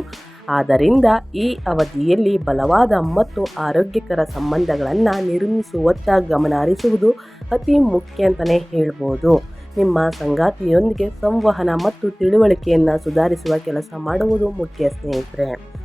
ಆದ್ದರಿಂದ ಈ ಅವಧಿಯಲ್ಲಿ ಬಲವಾದ ಮತ್ತು ಆರೋಗ್ಯಕರ ಸಂಬಂಧಗಳನ್ನು ನಿರ್ಮಿಸುವತ್ತ ಗಮನ ಹರಿಸುವುದು ಅತಿ ಮುಖ್ಯ ಅಂತಲೇ ಹೇಳ್ಬೋದು. ನಿಮ್ಮ ಸಂಗಾತಿಯೊಂದಿಗೆ ಸಂವಹನ ಮತ್ತು ತಿಳುವಳಿಕೆಯನ್ನು ಸುಧಾರಿಸುವ ಕೆಲಸ ಮಾಡುವುದು ಮುಖ್ಯ ಸ್ನೇಹಿತರೆ.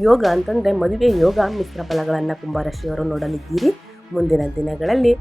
ಯೋಗ ಅಂತಂದರೆ ಮದುವೆ ಯೋಗ, ಮಿಶ್ರ ಫಲಗಳನ್ನು ಕುಂಭರಾಶಿಯವರು ನೋಡಲಿದ್ದೀರಿ. ಮುಂದಿನ ದಿನಗಳಲ್ಲಿ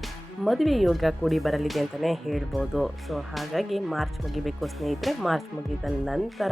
ಮದುವೆ ಯೋಗ ಕೂಡಿ ಬರಲಿದೆ ಅಂತಲೇ ಹೇಳ್ಬೋದು. ಸೊ ಹಾಗಾಗಿ ಮಾರ್ಚ್ ಮುಗಿಬೇಕು ಸ್ನೇಹಿತರೆ. ಮಾರ್ಚ್ ಮುಗಿದ ನಂತರ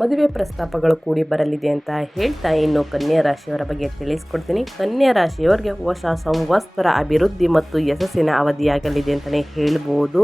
ಮದುವೆ ಪ್ರಸ್ತಾಪಗಳು ಕೂಡಿ ಬರಲಿದೆ ಅಂತ ಹೇಳ್ತಾ ಇನ್ನು ಕನ್ಯಾ ರಾಶಿಯವರ ಬಗ್ಗೆ ತಿಳಿಸ್ಕೊಡ್ತೀನಿ. ಕನ್ಯಾ ರಾಶಿಯವರಿಗೆ ಹೊಸ ಸಂವತ್ಸರ ಅಭಿವೃದ್ಧಿ ಮತ್ತು ಯಶಸ್ಸಿನ ಅವಧಿಯಾಗಲಿದೆ ಅಂತಲೇ ಹೇಳ್ಬೋದು.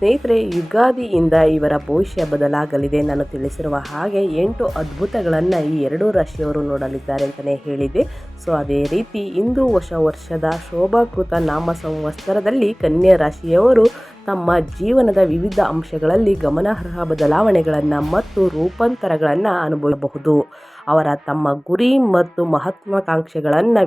ಸ್ನೇಹಿತರೆ, ಯುಗಾದಿಯಿಂದ ಇವರ ಭವಿಷ್ಯ ಬದಲಾಗಲಿದೆ ನಾನು ತಿಳಿಸಿರುವ ಹಾಗೆ ಎಂಟು ಅದ್ಭುತಗಳನ್ನು ಈ ಎರಡೂ ರಾಶಿಯವರು ನೋಡಲಿದ್ದಾರೆ ಅಂತಲೇ ಹೇಳಿದೆ. ಸೊ, ಅದೇ ರೀತಿ ಇಂದು ಹೊಸ ವರ್ಷದ ಶೋಭಾಕೃತ ನಾಮ ಸಂವತ್ಸರದಲ್ಲಿ ಕನ್ಯಾ ರಾಶಿಯವರು ತಮ್ಮ ಜೀವನದ ವಿವಿಧ ಅಂಶಗಳಲ್ಲಿ ಗಮನಾರ್ಹ ಬದಲಾವಣೆಗಳನ್ನು ಮತ್ತು ರೂಪಾಂತರಗಳನ್ನು ಅನುಭವಿಸಬಹುದು. ಅವರ ತಮ್ಮ ಗುರಿ ಮತ್ತು ಮಹತ್ವಾಕಾಂಕ್ಷೆಗಳನ್ನು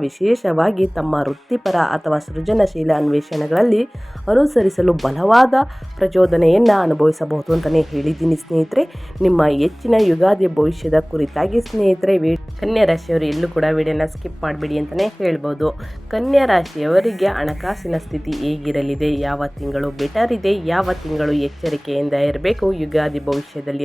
ವಿಶೇಷವಾಗಿ ತಮ್ಮ ವೃತ್ತಿಪರ ಅಥವಾ ಸೃಜನಶೀಲ ಅನ್ವೇಷಣೆಗಳಲ್ಲಿ ಅನುಸರಿಸಲು ಬಲವಾದ ಪ್ರಚೋದನೆಯನ್ನು ಅನುಭವಿಸಬಹುದು ಅಂತಲೇ ಹೇಳಿದ್ದೀನಿ ಸ್ನೇಹಿತರೆ. ನಿಮ್ಮ ಹೆಚ್ಚಿನ ಯುಗಾದಿ ಭವಿಷ್ಯದ ಕುರಿತಾಗಿ ಸ್ನೇಹಿತರೆ, ವಿ ಕನ್ಯಾ ರಾಶಿಯವರು ಎಲ್ಲೂ ಕೂಡ ವಿಡಿಯೋನ ಸ್ಕಿಪ್ ಮಾಡಬೇಡಿ ಅಂತಲೇ ಹೇಳ್ಬೋದು. ಕನ್ಯಾ ರಾಶಿಯವರಿಗೆ ಹಣಕಾಸಿನ ಸ್ಥಿತಿ ಹೇಗಿರಲಿದೆ? ಯಾವ ತಿಂಗಳು ಬೆಟರ್ ಇದೆ? ಯಾವ ತಿಂಗಳು ಎಚ್ಚರಿಕೆಯಿಂದ ಇರಬೇಕು? ಯುಗಾದಿ ಭವಿಷ್ಯದಲ್ಲಿ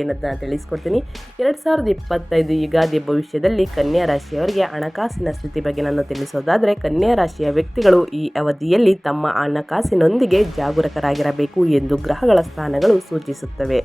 ಅನ್ನೋದನ್ನ ತಿಳಿಸ್ಕೊಡ್ತೀನಿ. ಎರಡು ಸಾವಿರದ ಇಪ್ಪತ್ತೈದು ಯುಗಾದಿ ಭವಿಷ್ಯದಲ್ಲಿ ಕನ್ಯಾ ರಾಶಿಯವರಿಗೆ ಹಣಕಾಸಿನ ಸ್ಥಿತಿ ಬಗ್ಗೆ ನಾನು ತಿಳಿಸೋದಾದರೆ, ಕನ್ಯಾ ರಾಶಿಯ ವ್ಯಕ್ತಿಗಳು ಈ ಅವಧಿಯಲ್ಲಿ ತಮ್ಮ ಹಣಕಾಸಿನೊಂದಿಗೆ ಜಾಗರೂಕರಾಗಿರಬೇಕು ಎಂದು ಗ್ರಹಗಳ ಸ್ಥಾನಗಳು ಸೂಚಿಸುತ್ತವೆ.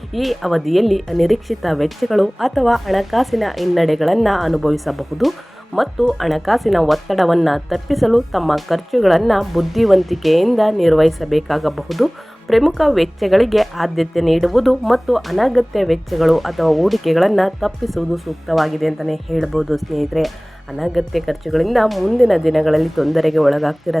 ಈ ಅವಧಿಯಲ್ಲಿ ಅನಿರೀಕ್ಷಿತ ವೆಚ್ಚಗಳು ಅಥವಾ ಹಣಕಾಸಿನ ಹಿನ್ನಡೆಗಳನ್ನು ಅನುಭವಿಸಬಹುದು ಮತ್ತು ಹಣಕಾಸಿನ ಒತ್ತಡವನ್ನು ತಪ್ಪಿಸಲು ತಮ್ಮ ಖರ್ಚುಗಳನ್ನು ಬುದ್ಧಿವಂತಿಕೆಯಿಂದ ನಿರ್ವಹಿಸಬೇಕಾಗಬಹುದು ಪ್ರಮುಖ ವೆಚ್ಚಗಳಿಗೆ ಆದ್ಯತೆ ನೀಡುವುದು ಮತ್ತು ಅನಗತ್ಯ ವೆಚ್ಚಗಳು ಅಥವಾ ಹೂಡಿಕೆಗಳನ್ನು ತಪ್ಪಿಸುವುದು ಸೂಕ್ತವಾಗಿದೆ ಅಂತಲೇ ಹೇಳ್ಬೋದು ಸ್ನೇಹಿತರೆ. ಅನಗತ್ಯ ಖರ್ಚುಗಳಿಂದ ಮುಂದಿನ ದಿನಗಳಲ್ಲಿ ತೊಂದರೆಗೆ ಒಳಗಾಗ್ತೀರಾ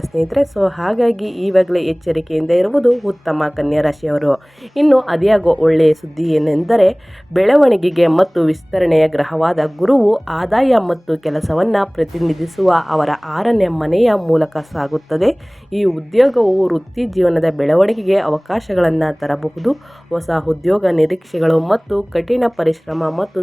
ಸ್ನೇಹಿತರೆ? ಸೊ ಹಾಗಾಗಿ ಈವಾಗಲೇ ಎಚ್ಚರಿಕೆಯಿಂದ ಇರುವುದು ಉತ್ತಮ ಕನ್ಯಾ ರಾಶಿಯವರು. ಇನ್ನು ಅದಿಯಾಗೋ ಒಳ್ಳೆಯ ಸುದ್ದಿ ಏನೆಂದರೆ, ಬೆಳವಣಿಗೆಗೆ ಮತ್ತು ವಿಸ್ತರಣೆಯ ಗ್ರಹವಾದ ಗುರುವು ಆದಾಯ ಮತ್ತು ಕೆಲಸವನ್ನು ಪ್ರತಿನಿಧಿಸುವ ಅವರ ಆರನೇ ಮನೆಯ ಮೂಲಕ ಸಾಗುತ್ತದೆ. ಈ ಉದ್ಯೋಗವು ವೃತ್ತಿ ಜೀವನದ ಬೆಳವಣಿಗೆಗೆ ಅವಕಾಶಗಳನ್ನು ತರಬಹುದು. ಹೊಸ ಉದ್ಯೋಗ ನಿರೀಕ್ಷೆಗಳು ಮತ್ತು ಕಠಿಣ ಪರಿಶ್ರಮ ಮತ್ತು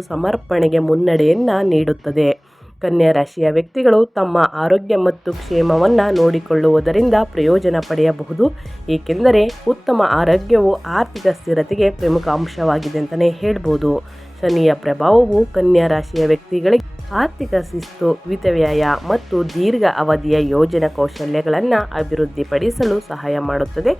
ಸಮರ್ಪಣೆಗೆ ಮುನ್ನಡೆಯನ್ನು ನೀಡುತ್ತದೆ. ಕನ್ಯಾ ರಾಶಿಯ ವ್ಯಕ್ತಿಗಳು ತಮ್ಮ ಆರೋಗ್ಯ ಮತ್ತು ಕ್ಷೇಮವನ್ನು ನೋಡಿಕೊಳ್ಳುವುದರಿಂದ ಪ್ರಯೋಜನ ಪಡೆಯಬಹುದು. ಏಕೆಂದರೆ ಉತ್ತಮ ಆರೋಗ್ಯವು ಆರ್ಥಿಕ ಸ್ಥಿರತೆಗೆ ಪ್ರಮುಖ ಅಂಶವಾಗಿದೆ ಅಂತಲೇ ಹೇಳ್ಬೋದು. ಶನಿಯ ಪ್ರಭಾವವು ಕನ್ಯಾ ರಾಶಿಯ ವ್ಯಕ್ತಿಗಳಿಗೆ ಆರ್ಥಿಕ ಶಿಸ್ತು ವಿತವ್ಯಯ ಮತ್ತು ದೀರ್ಘ ಅವಧಿಯ ಯೋಜನಾ ಕೌಶಲ್ಯಗಳನ್ನು ಅಭಿವೃದ್ಧಿಪಡಿಸಲು ಸಹಾಯ ಮಾಡುತ್ತದೆ.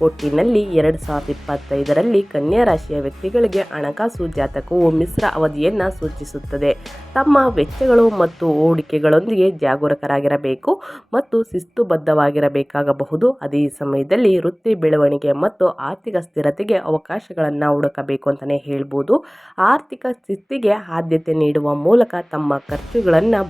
ಒಟ್ಟಿನಲ್ಲಿ ಎರಡು ಸಾವಿರದ ಇಪ್ಪತ್ತೈದರಲ್ಲಿ ಕನ್ಯಾ ರಾಶಿಯ ವ್ಯಕ್ತಿಗಳಿಗೆ ಹಣಕಾಸು ಜಾತಕವು ಮಿಶ್ರ ಅವಧಿಯನ್ನು ಸೂಚಿಸುತ್ತದೆ. ತಮ್ಮ ವೆಚ್ಚಗಳು ಮತ್ತು ಹೂಡಿಕೆಗಳೊಂದಿಗೆ ಜಾಗರೂಕರಾಗಿರಬೇಕು ಮತ್ತು ಶಿಸ್ತುಬದ್ಧವಾಗಿರಬೇಕಾಗಬಹುದು. ಅದೇ ಸಮಯದಲ್ಲಿ ವೃತ್ತಿ ಬೆಳವಣಿಗೆ ಮತ್ತು ಆರ್ಥಿಕ ಸ್ಥಿರತೆಗೆ ಅವಕಾಶಗಳನ್ನು ಹುಡುಕಬೇಕು ಅಂತಲೇ ಹೇಳ್ಬೋದು. ಆರ್ಥಿಕ ಸ್ಥಿತಿಗೆ ಆದ್ಯತೆ ನೀಡುವ ಮೂಲಕ ತಮ್ಮ ಖರ್ಚುಗಳನ್ನು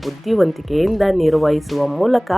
ಬುದ್ಧಿವಂತಿಕೆಯಿಂದ ನಿರ್ವಹಿಸುವ ಮೂಲಕ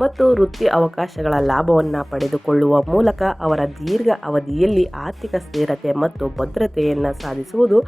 ಮತ್ತು ವೃತ್ತಿ ಅವಕಾಶಗಳ ಲಾಭವನ್ನು ಪಡೆದುಕೊಳ್ಳುವ ಮೂಲಕ ಅವರ ದೀರ್ಘ ಅವಧಿಯಲ್ಲಿ ಆರ್ಥಿಕ ಸ್ಥಿರತೆ ಮತ್ತು ಭದ್ರತೆಯನ್ನು ಸಾಧಿಸುವುದು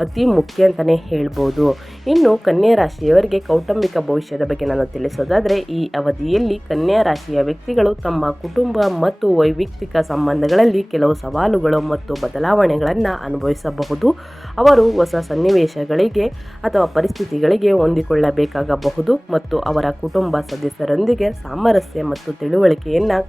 ಅತಿ ಮುಖ್ಯ ಅಂತಲೇ ಹೇಳ್ಬೋದು. ಇನ್ನು ಕನ್ಯಾ ರಾಶಿಯವರಿಗೆ ಕೌಟುಂಬಿಕ ಭವಿಷ್ಯದ ಬಗ್ಗೆ ನಾನು ತಿಳಿಸೋದಾದರೆ, ಈ ಅವಧಿಯಲ್ಲಿ ಕನ್ಯಾ ರಾಶಿಯ ವ್ಯಕ್ತಿಗಳು ತಮ್ಮ ಕುಟುಂಬ ಮತ್ತು ವೈಯಕ್ತಿಕ ಸಂಬಂಧಗಳಲ್ಲಿ ಕೆಲವು ಸವಾಲುಗಳು ಮತ್ತು ಬದಲಾವಣೆಗಳನ್ನು ಅನುಭವಿಸಬಹುದು. ಅವರು ಹೊಸ ಸನ್ನಿವೇಶಗಳಿಗೆ ಅಥವಾ ಪರಿಸ್ಥಿತಿಗಳಿಗೆ ಹೊಂದಿಕೊಳ್ಳಬೇಕಾಗಬಹುದು ಮತ್ತು ಅವರ ಕುಟುಂಬ ಸದಸ್ಯರೊಂದಿಗೆ ಸಾಮರಸ್ಯ ಮತ್ತು ತಿಳುವಳಿಕೆಯನ್ನು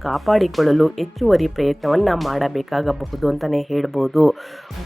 ಕಾಪಾಡಿಕೊಳ್ಳಲು ಹೆಚ್ಚುವರಿ ಪ್ರಯತ್ನವನ್ನು ಮಾಡಬೇಕಾಗಬಹುದು ಅಂತಲೇ ಹೇಳ್ಬೋದು.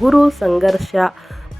ಗುರು ಸಂಘರ್ಷ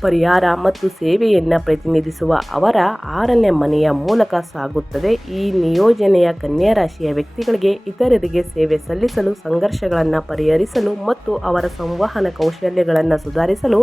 ಪರಿಹಾರ ಮತ್ತು ಸೇವೆಯನ್ನು ಪ್ರತಿನಿಧಿಸುವ ಅವರ ಆರನೇ ಮನೆಯ ಮೂಲಕ ಸಾಗುತ್ತದೆ. ಈ ನಿಯೋಜನೆಯ ಕನ್ಯಾ ರಾಶಿಯ ವ್ಯಕ್ತಿಗಳಿಗೆ ಇತರರಿಗೆ ಸೇವೆ ಸಲ್ಲಿಸಲು, ಸಂಘರ್ಷಗಳನ್ನು ಪರಿಹರಿಸಲು ಮತ್ತು ಅವರ ಸಂವಹನ ಕೌಶಲ್ಯಗಳನ್ನು ಸುಧಾರಿಸಲು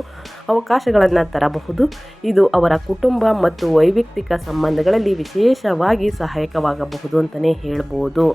ಅವಕಾಶಗಳನ್ನು ತರಬಹುದು. ಇದು ಅವರ ಕುಟುಂಬ ಮತ್ತು ವೈಯಕ್ತಿಕ ಸಂಬಂಧಗಳಲ್ಲಿ ವಿಶೇಷವಾಗಿ ಸಹಾಯಕವಾಗಬಹುದು ಅಂತಲೇ ಹೇಳ್ಬೋದು.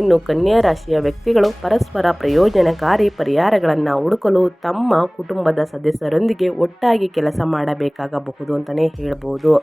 ಇನ್ನು ಕನ್ಯಾ ರಾಶಿಯ ವ್ಯಕ್ತಿಗಳು ಪರಸ್ಪರ ಪ್ರಯೋಜನಕಾರಿ ಪರಿಹಾರಗಳನ್ನು ಹುಡುಕಲು ತಮ್ಮ ಕುಟುಂಬದ ಸದಸ್ಯರೊಂದಿಗೆ ಒಟ್ಟಾಗಿ ಕೆಲಸ ಮಾಡಬೇಕಾಗಬಹುದು ಅಂತಲೇ ಹೇಳ್ಬೋದು.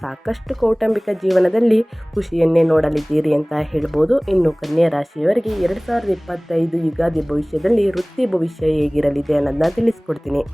ಸಾಕಷ್ಟು ಕೌಟುಂಬಿಕ ಜೀವನದಲ್ಲಿ ಖುಷಿಯನ್ನೇ ನೋಡಲಿದ್ದೀರಿ ಅಂತ ಹೇಳ್ಬೋದು. ಇನ್ನು ಕನ್ಯಾ ರಾಶಿಯವರಿಗೆ ಎರಡು ಸಾವಿರದ ಇಪ್ಪತ್ತೈದು ಯುಗಾದಿ ಭವಿಷ್ಯದಲ್ಲಿ ವೃತ್ತಿ ಭವಿಷ್ಯ ಹೇಗಿರಲಿದೆ ಅನ್ನೋದನ್ನ ತಿಳಿಸ್ಕೊಡ್ತೀನಿ.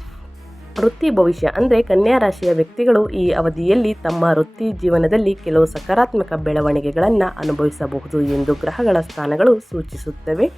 ವೃತ್ತಿ ಭವಿಷ್ಯ ಅಂದರೆ ಕನ್ಯಾ ರಾಶಿಯ ವ್ಯಕ್ತಿಗಳು ಈ ಅವಧಿಯಲ್ಲಿ ತಮ್ಮ ವೃತ್ತಿ ಜೀವನದಲ್ಲಿ ಕೆಲವು ಸಕಾರಾತ್ಮಕ ಬೆಳವಣಿಗೆಗಳನ್ನು ಅನುಭವಿಸಬಹುದು ಎಂದು ಗ್ರಹಗಳ ಸ್ಥಾನಗಳು ಸೂಚಿಸುತ್ತವೆ.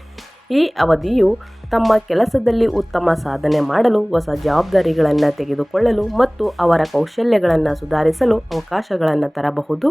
ಈ ಅವಧಿಯು ತಮ್ಮ ಕೆಲಸದಲ್ಲಿ ಉತ್ತಮ ಸಾಧನೆ ಮಾಡಲು, ಹೊಸ ಜವಾಬ್ದಾರಿಗಳನ್ನು ತೆಗೆದುಕೊಳ್ಳಲು ಮತ್ತು ಅವರ ಕೌಶಲ್ಯಗಳನ್ನು ಸುಧಾರಿಸಲು ಅವಕಾಶಗಳನ್ನು ತರಬಹುದು.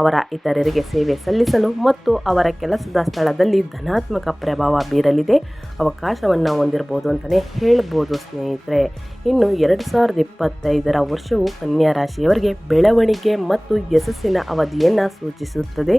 ಅವರ ಇತರರಿಗೆ ಸೇವೆ ಸಲ್ಲಿಸಲು ಮತ್ತು ಅವರ ಕೆಲಸದ ಸ್ಥಳದಲ್ಲಿ ಧನಾತ್ಮಕ ಪ್ರಭಾವ ಬೀರಲಿದೆ. ಅವಕಾಶವನ್ನು ಹೊಂದಿರ್ಬೋದು ಅಂತಲೇ ಹೇಳ್ಬೋದು ಸ್ನೇಹಿತರೆ. ಇನ್ನು ಎರಡು ಸಾವಿರದ ಇಪ್ಪತ್ತೈದರ ವರ್ಷವು ಕನ್ಯಾ ರಾಶಿಯವರಿಗೆ ಬೆಳವಣಿಗೆ ಮತ್ತು ಯಶಸ್ಸಿನ ಅವಧಿಯನ್ನು ಸೂಚಿಸುತ್ತದೆ.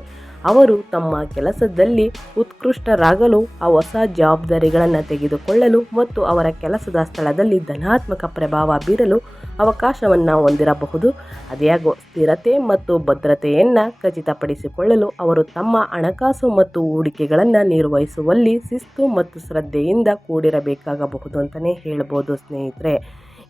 ಅವರು ತಮ್ಮ ಕೆಲಸದಲ್ಲಿ ಉತ್ಕೃಷ್ಟರಾಗಲು ಆ ಹೊಸ ಜವಾಬ್ದಾರಿಗಳನ್ನು ತೆಗೆದುಕೊಳ್ಳಲು ಮತ್ತು ಅವರ ಕೆಲಸದ ಸ್ಥಳದಲ್ಲಿ ಧನಾತ್ಮಕ ಪ್ರಭಾವ ಬೀರಲು ಅವಕಾಶವನ್ನು ಹೊಂದಿರಬಹುದು. ಅದೇಗೋ ಸ್ಥಿರತೆ ಮತ್ತು ಭದ್ರತೆಯನ್ನು ಖಚಿತಪಡಿಸಿಕೊಳ್ಳಲು ಅವರು ತಮ್ಮ ಹಣಕಾಸು ಮತ್ತು ಹೂಡಿಕೆಗಳನ್ನು ನಿರ್ವಹಿಸುವಲ್ಲಿ ಶಿಸ್ತು ಮತ್ತು ಶ್ರದ್ಧೆಯಿಂದ ಕೂಡಿರಬೇಕಾಗಬಹುದು ಅಂತಲೇ ಹೇಳ್ಬೋದು ಸ್ನೇಹಿತರೆ.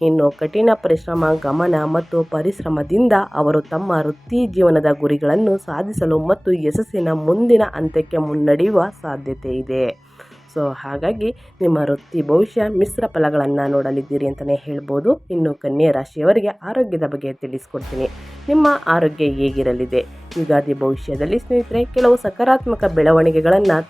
ಇನ್ನು ಕಠಿಣ ಪರಿಶ್ರಮ, ಗಮನ ಮತ್ತು ಪರಿಶ್ರಮದಿಂದ ಅವರು ತಮ್ಮ ವೃತ್ತಿ ಜೀವನದ ಗುರಿಗಳನ್ನು ಸಾಧಿಸಲು ಮತ್ತು ಯಶಸ್ಸಿನ ಮುಂದಿನ ಹಂತಕ್ಕೆ ಮುನ್ನಡೆಯುವ ಸಾಧ್ಯತೆ ಇದೆ. ಸೊ, ಹಾಗಾಗಿ ನಿಮ್ಮ ವೃತ್ತಿ ಭವಿಷ್ಯ ಮಿಶ್ರ ಫಲಗಳನ್ನು ನೋಡಲಿದ್ದೀರಿ ಅಂತಲೇ ಹೇಳ್ಬೋದು. ಇನ್ನು ಕನ್ಯಾ ರಾಶಿಯವರಿಗೆ ಆರೋಗ್ಯದ ಬಗ್ಗೆ ತಿಳಿಸ್ಕೊಡ್ತೀನಿ. ನಿಮ್ಮ ಆರೋಗ್ಯ ಹೇಗಿರಲಿದೆ? ಯುಗಾದಿ ಭವಿಷ್ಯದಲ್ಲಿ ಸ್ನೇಹಿತರೆ, ಕೆಲವು ಸಕಾರಾತ್ಮಕ ಬೆಳವಣಿಗೆಗಳನ್ನು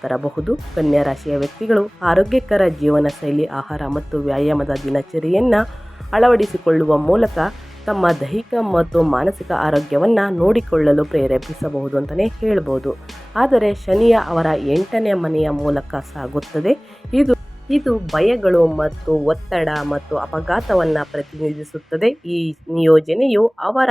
ತರಬಹುದು. ಕನ್ಯಾ ರಾಶಿಯ ವ್ಯಕ್ತಿಗಳು ಆರೋಗ್ಯಕರ ಜೀವನ ಶೈಲಿ ಆಹಾರ ಮತ್ತು ವ್ಯಾಯಾಮದ ದಿನಚರಿಯನ್ನು ಅಳವಡಿಸಿಕೊಳ್ಳುವ ಮೂಲಕ ತಮ್ಮ ದೈಹಿಕ ಮತ್ತು ಮಾನಸಿಕ ಆರೋಗ್ಯವನ್ನು ನೋಡಿಕೊಳ್ಳಲು ಪ್ರೇರೇಪಿಸಬಹುದು ಅಂತಲೇ ಹೇಳ್ಬೋದು. ಆದರೆ ಶನಿಯ ಅವರ ಎಂಟನೇ ಮನೆಯ ಮೂಲಕ ಸಾಗುತ್ತದೆ. ಇದು ಇದು ಭಯಗಳು ಮತ್ತು ಒತ್ತಡ ಮತ್ತು ಅಪಘಾತವನ್ನು ಪ್ರತಿನಿಧಿಸುತ್ತದೆ. ಈ ನಿಯೋಜನೆಯು ಅವರ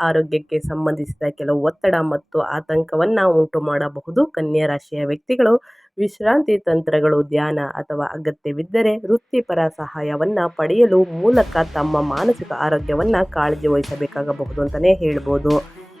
ಆರೋಗ್ಯಕ್ಕೆ ಸಂಬಂಧಿಸಿದ ಕೆಲವು ಒತ್ತಡ ಮತ್ತು ಆತಂಕವನ್ನು ಉಂಟು ಮಾಡಬಹುದು ಕನ್ಯಾ ರಾಶಿಯ ವ್ಯಕ್ತಿಗಳು ವಿಶ್ರಾಂತಿ ತಂತ್ರಗಳು ಧ್ಯಾನ ಅಥವಾ ಅಗತ್ಯವಿದ್ದರೆ ವೃತ್ತಿಪರ ಸಹಾಯವನ್ನು ಪಡೆಯಲು ಮೂಲಕ ತಮ್ಮ ಮಾನಸಿಕ ಆರೋಗ್ಯವನ್ನು ಕಾಳಜಿ ವಹಿಸಬೇಕಾಗಬಹುದು ಅಂತಲೇ ಹೇಳ್ಬೋದು.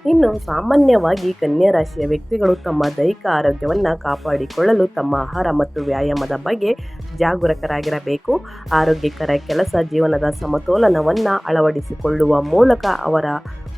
ಇನ್ನು ಸಾಮಾನ್ಯವಾಗಿ ಕನ್ಯಾ ರಾಶಿಯ ವ್ಯಕ್ತಿಗಳು ತಮ್ಮ ದೈಹಿಕ ಆರೋಗ್ಯವನ್ನು ಕಾಪಾಡಿಕೊಳ್ಳಲು ತಮ್ಮ ಆಹಾರ ಮತ್ತು ವ್ಯಾಯಾಮದ ಬಗ್ಗೆ ಜಾಗರೂಕರಾಗಿರಬೇಕು. ಆರೋಗ್ಯಕರ ಕೆಲಸ, ಜೀವನದ ಸಮತೋಲನವನ್ನು ಅಳವಡಿಸಿಕೊಳ್ಳುವ ಮೂಲಕ ಅವರ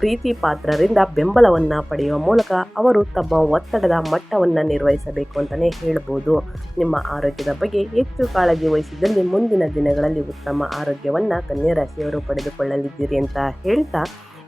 ಪ್ರೀತಿ ಪಾತ್ರರಿಂದ ಬೆಂಬಲವನ್ನು ಪಡೆಯುವ ಮೂಲಕ ಅವರು ತಮ್ಮ ಒತ್ತಡದ ಮಟ್ಟವನ್ನು ನಿರ್ವಹಿಸಬೇಕು ಅಂತಲೇ ಹೇಳ್ಬೋದು. ನಿಮ್ಮ ಆರೋಗ್ಯದ ಬಗ್ಗೆ ಹೆಚ್ಚು ಕಾಳಜಿ ವಹಿಸಿದಲ್ಲಿ ಮುಂದಿನ ದಿನಗಳಲ್ಲಿ ಉತ್ತಮ ಆರೋಗ್ಯವನ್ನು ಕನ್ಯಾ ರಾಶಿಯವರು ಪಡೆದುಕೊಳ್ಳಲಿದ್ದೀರಿ ಅಂತ ಹೇಳ್ತಾ,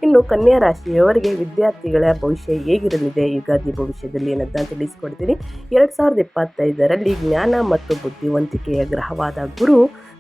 ಇನ್ನು ಕನ್ಯಾ ರಾಶಿಯವರಿಗೆ ವಿದ್ಯಾರ್ಥಿಗಳ ಭವಿಷ್ಯ ಹೇಗಿರಲಿದೆ, ಯುಗಾದಿ ಭವಿಷ್ಯದಲ್ಲಿ ಅನ್ನೋದನ್ನ ತಿಳಿಸ್ಕೊಡ್ತೀನಿ. ಎರಡು ಸಾವಿರದ ಇಪ್ಪತ್ತೈದರಲ್ಲಿ ಜ್ಞಾನ ಮತ್ತು ಬುದ್ಧಿವಂತಿಕೆಯ ಗ್ರಹವಾದ ಗುರು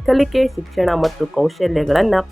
ಕಲಿಕೆ, ಶಿಕ್ಷಣ ಮತ್ತು ಕೌಶಲ್ಯಗಳನ್ನು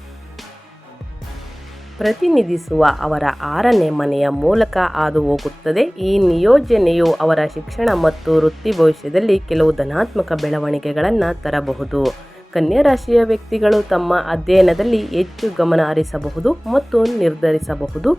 ಪ್ರತಿನಿಧಿಸುವ ಅವರ ಆರನೇ ಮನೆಯ ಮೂಲಕ ಹಾದು ಹೋಗುತ್ತದೆ ಈ ನಿಯೋಜನೆಯು ಅವರ ಶಿಕ್ಷಣ ಮತ್ತು ವೃತ್ತಿ ಭವಿಷ್ಯದಲ್ಲಿ ಕೆಲವು ಧನಾತ್ಮಕ ಬೆಳವಣಿಗೆಗಳನ್ನು ತರಬಹುದು. ಕನ್ಯಾ ರಾಶಿಯ ವ್ಯಕ್ತಿಗಳು ತಮ್ಮ ಅಧ್ಯಯನದಲ್ಲಿ ಹೆಚ್ಚು ಗಮನ ಹರಿಸಬಹುದು ಮತ್ತು ನಿರ್ಧರಿಸಬಹುದು.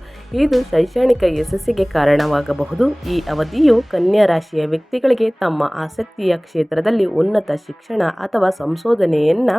ಇದು ಶೈಕ್ಷಣಿಕ ಯಶಸ್ಸಿಗೆ ಕಾರಣವಾಗಬಹುದು. ಈ ಅವಧಿಯು ಕನ್ಯಾ ರಾಶಿಯ ವ್ಯಕ್ತಿಗಳಿಗೆ ತಮ್ಮ ಆಸಕ್ತಿಯ ಕ್ಷೇತ್ರದಲ್ಲಿ ಉನ್ನತ ಶಿಕ್ಷಣ ಅಥವಾ ಸಂಶೋಧನೆಯನ್ನು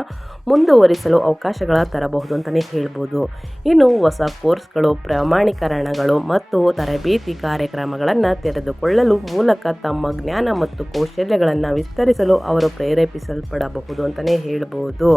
ಮುಂದುವರಿಸಲು ಅವಕಾಶಗಳ ತರಬಹುದು ಅಂತಲೇ ಹೇಳ್ಬೋದು. ಇನ್ನು ಹೊಸ ಕೋರ್ಸ್ಗಳು, ಪ್ರಮಾಣೀಕರಣಗಳು ಮತ್ತು ತರಬೇತಿ ಕಾರ್ಯಕ್ರಮಗಳನ್ನು ತೆರೆದುಕೊಳ್ಳಲು ಮೂಲಕ ತಮ್ಮ ಜ್ಞಾನ ಮತ್ತು ಕೌಶಲ್ಯಗಳನ್ನು ವಿಸ್ತರಿಸಲು ಅವರು ಪ್ರೇರೇಪಿಸಲ್ಪಡಬಹುದು ಅಂತಲೇ ಹೇಳ್ಬೋದು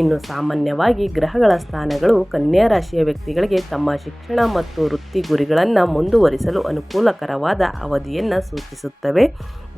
ಇನ್ನು ಸಾಮಾನ್ಯವಾಗಿ ಗ್ರಹಗಳ ಸ್ಥಾನಗಳು ಕನ್ಯಾ ರಾಶಿಯ ವ್ಯಕ್ತಿಗಳಿಗೆ ತಮ್ಮ ಶಿಕ್ಷಣ ಮತ್ತು ವೃತ್ತಿ ಗುರಿಗಳನ್ನು ಮುಂದುವರಿಸಲು ಅನುಕೂಲಕರವಾದ ಅವಧಿಯನ್ನು ಸೂಚಿಸುತ್ತವೆ.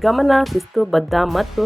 ಗಮನ ಶಿಸ್ತುಬದ್ಧ ಮತ್ತು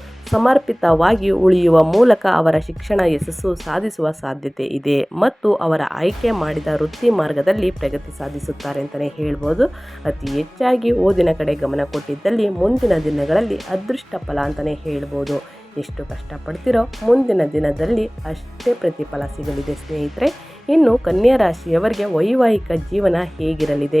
ಸಮರ್ಪಿತವಾಗಿ ಉಳಿಯುವ ಮೂಲಕ ಅವರ ಶಿಕ್ಷಣ ಯಶಸ್ಸು ಸಾಧಿಸುವ ಸಾಧ್ಯತೆ ಇದೆ ಮತ್ತು ಅವರ ಆಯ್ಕೆ ಮಾಡಿದ ವೃತ್ತಿ ಮಾರ್ಗದಲ್ಲಿ ಪ್ರಗತಿ ಸಾಧಿಸುತ್ತಾರೆ ಅಂತಲೇ ಹೇಳ್ಬೋದು. ಅತಿ ಹೆಚ್ಚಾಗಿ ಓದಿನ ಕಡೆ ಗಮನ ಕೊಟ್ಟಿದ್ದಲ್ಲಿ ಮುಂದಿನ ದಿನಗಳಲ್ಲಿ ಅದೃಷ್ಟ ಫಲ ಅಂತಲೇ ಹೇಳ್ಬೋದು. ಎಷ್ಟು ಕಷ್ಟಪಡ್ತಿರೋ ಮುಂದಿನ ದಿನದಲ್ಲಿ ಅಷ್ಟೇ ಪ್ರತಿಫಲ ಸಿಗಲಿದೆ ಸ್ನೇಹಿತರೆ. ಇನ್ನು ಕನ್ಯಾ ರಾಶಿಯವರಿಗೆ ವೈವಾಹಿಕ ಜೀವನ ಹೇಗಿರಲಿದೆ?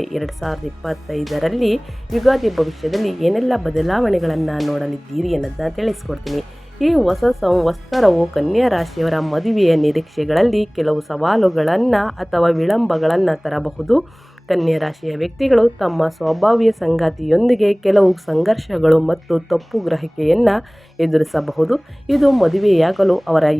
ಎರಡು ಸಾವಿರದ ಇಪ್ಪತ್ತೈದರಲ್ಲಿ ಯುಗಾದಿ ಭವಿಷ್ಯದಲ್ಲಿ ಏನೆಲ್ಲ ಬದಲಾವಣೆಗಳನ್ನು ನೋಡಲಿದ್ದೀರಿ ಅನ್ನೋದನ್ನ ತಿಳಿಸ್ಕೊಡ್ತೀನಿ. ಈ ಹೊಸ ಸಂವತ್ಸರವು ಕನ್ಯಾ ರಾಶಿಯವರ ಮದುವೆಯ ನಿರೀಕ್ಷೆಗಳಲ್ಲಿ ಕೆಲವು ಸವಾಲುಗಳನ್ನು ಅಥವಾ ವಿಳಂಬಗಳನ್ನು ತರಬಹುದು. ಕನ್ಯಾ ರಾಶಿಯ ವ್ಯಕ್ತಿಗಳು ತಮ್ಮ ಸ್ವಭಾವ್ಯ ಸಂಗಾತಿಯೊಂದಿಗೆ ಕೆಲವು ಸಂಘರ್ಷಗಳು ಮತ್ತು ತಪ್ಪು ಗ್ರಹಿಕೆಯನ್ನು ಎದುರಿಸಬಹುದು. ಇದು ಮದುವೆಯಾಗಲು ಅವರ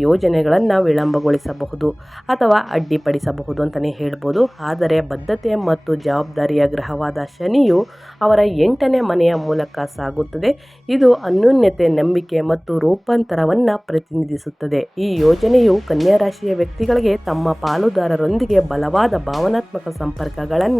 ಯೋಜನೆಗಳನ್ನು ವಿಳಂಬಗೊಳಿಸಬಹುದು ಅಥವಾ ಅಡ್ಡಿಪಡಿಸಬಹುದು ಅಂತಲೇ ಹೇಳ್ಬೋದು. ಆದರೆ ಬದ್ಧತೆ ಮತ್ತು ಜವಾಬ್ದಾರಿಯ ಗ್ರಹವಾದ ಶನಿಯು ಅವರ ಎಂಟನೇ ಮನೆಯ ಮೂಲಕ ಸಾಗುತ್ತದೆ. ಇದು ಅನ್ಯೂನ್ಯತೆ, ನಂಬಿಕೆ ಮತ್ತು ರೂಪಾಂತರವನ್ನು ಪ್ರತಿನಿಧಿಸುತ್ತದೆ. ಈ ಯೋಜನೆಯು ಕನ್ಯಾ ರಾಶಿಯ ವ್ಯಕ್ತಿಗಳಿಗೆ ತಮ್ಮ ಪಾಲುದಾರರೊಂದಿಗೆ ಬಲವಾದ ಭಾವನಾತ್ಮಕ ಸಂಪರ್ಕಗಳನ್ನು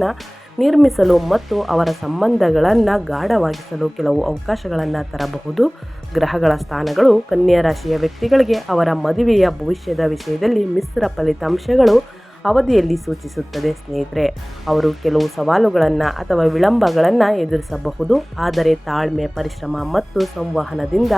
ನಿರ್ಮಿಸಲು ಮತ್ತು ಅವರ ಸಂಬಂಧಗಳನ್ನು ಗಾಢವಾಗಿಸಲು ಕೆಲವು ಅವಕಾಶಗಳನ್ನು ತರಬಹುದು. ಗ್ರಹಗಳ ಸ್ಥಾನಗಳು, ಕನ್ಯಾ ರಾಶಿಯ ವ್ಯಕ್ತಿಗಳಿಗೆ ಅವರ ಮದುವೆಯ ಭವಿಷ್ಯದ ವಿಷಯದಲ್ಲಿ ಮಿಶ್ರ ಫಲಿತಾಂಶಗಳು ಅವಧಿಯಲ್ಲಿ ಸೂಚಿಸುತ್ತದೆ ಸ್ನೇಹಿತರೆ. ಅವರು ಕೆಲವು ಸವಾಲುಗಳನ್ನು ಅಥವಾ ವಿಳಂಬಗಳನ್ನು ಎದುರಿಸಬಹುದು. ಆದರೆ ತಾಳ್ಮೆ, ಪರಿಶ್ರಮ ಮತ್ತು ಸಂವಹನದಿಂದ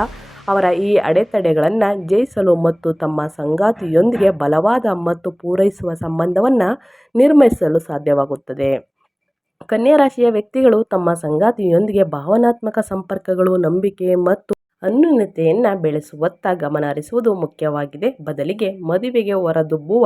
ಅವರ ಈ ಅಡೆತಡೆಗಳನ್ನು ಜಯಿಸಲು ಮತ್ತು ತಮ್ಮ ಸಂಗಾತಿಯೊಂದಿಗೆ ಬಲವಾದ ಮತ್ತು ಪೂರೈಸುವ ಸಂಬಂಧವನ್ನು ನಿರ್ಮಿಸಲು ಸಾಧ್ಯವಾಗುತ್ತದೆ. ಕನ್ಯಾ ರಾಶಿಯ ವ್ಯಕ್ತಿಗಳು ತಮ್ಮ ಸಂಗಾತಿಯೊಂದಿಗೆ ಭಾವನಾತ್ಮಕ ಸಂಪರ್ಕಗಳು, ನಂಬಿಕೆ ಮತ್ತು ಅನ್ಯೂನ್ಯತೆಯನ್ನು ಬೆಳೆಸುವತ್ತ ಗಮನ ಹರಿಸುವುದು ಮುಖ್ಯವಾಗಿದೆ. ಬದಲಿಗೆ ಮದುವೆಗೆ ಹೊರದುಬ್ಬುವ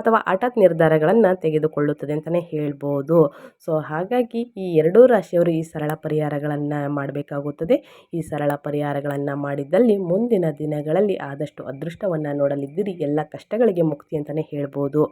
ಅಥವಾ ಹಠಾತ್ ನಿರ್ಧಾರಗಳನ್ನು ತೆಗೆದುಕೊಳ್ಳುತ್ತದೆ ಅಂತಲೇ ಹೇಳ್ಬೋದು. ಸೊ ಹಾಗಾಗಿ ಈ ಎರಡೂ ರಾಶಿಯವರು ಈ ಸರಳ ಪರಿಹಾರಗಳನ್ನು ಮಾಡಬೇಕಾಗುತ್ತದೆ. ಈ ಸರಳ ಪರಿಹಾರಗಳನ್ನು ಮಾಡಿದ್ದಲ್ಲಿ ಮುಂದಿನ ದಿನಗಳಲ್ಲಿ ಆದಷ್ಟು ಅದೃಷ್ಟವನ್ನು ನೋಡಲಿದ್ದೀರಿ. ಎಲ್ಲ ಕಷ್ಟಗಳಿಗೆ ಮುಕ್ತಿ ಅಂತಲೇ ಹೇಳ್ಬೋದು.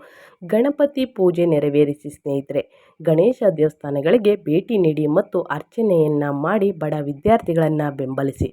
ಗಣಪತಿ ಪೂಜೆ ನೆರವೇರಿಸಿ ಸ್ನೇಹಿತರೆ, ಗಣೇಶ ದೇವಸ್ಥಾನಗಳಿಗೆ ಭೇಟಿ ನೀಡಿ ಮತ್ತು ಅರ್ಚನೆಯನ್ನು ಮಾಡಿ ಬಡ ವಿದ್ಯಾರ್ಥಿಗಳನ್ನು ಬೆಂಬಲಿಸಿ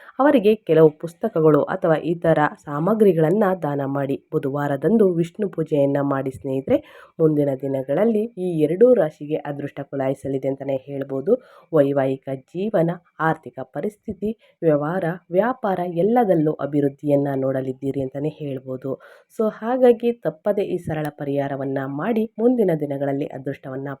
ಅವರಿಗೆ ಕೆಲವು ಪುಸ್ತಕಗಳು ಅಥವಾ ಇತರ ಸಾಮಗ್ರಿಗಳನ್ನು ದಾನ ಮಾಡಿ. ಬುಧವಾರದಂದು ವಿಷ್ಣು ಪೂಜೆಯನ್ನು ಮಾಡಿ ಸ್ನೇಹಿತರೆ, ಮುಂದಿನ ದಿನಗಳಲ್ಲಿ ಈ ಎರಡೂ ರಾಶಿಗೆ ಅದೃಷ್ಟ ಕುಲಾಯಿಸಲಿದೆ ಅಂತಲೇ ಹೇಳ್ಬೋದು. ವೈವಾಹಿಕ ಜೀವನ, ಆರ್ಥಿಕ ಪರಿಸ್ಥಿತಿ, ವ್ಯವಹಾರ, ವ್ಯಾಪಾರ ಎಲ್ಲದಲ್ಲೂ ಅಭಿವೃದ್ಧಿಯನ್ನು ನೋಡಲಿದ್ದೀರಿ ಅಂತಲೇ ಹೇಳ್ಬೋದು. ಸೊ, ಹಾಗಾಗಿ ತಪ್ಪದೇ ಈ ಸರಳ ಪರಿಹಾರವನ್ನು ಮಾಡಿ ಮುಂದಿನ ದಿನಗಳಲ್ಲಿ ಅದೃಷ್ಟವನ್ನು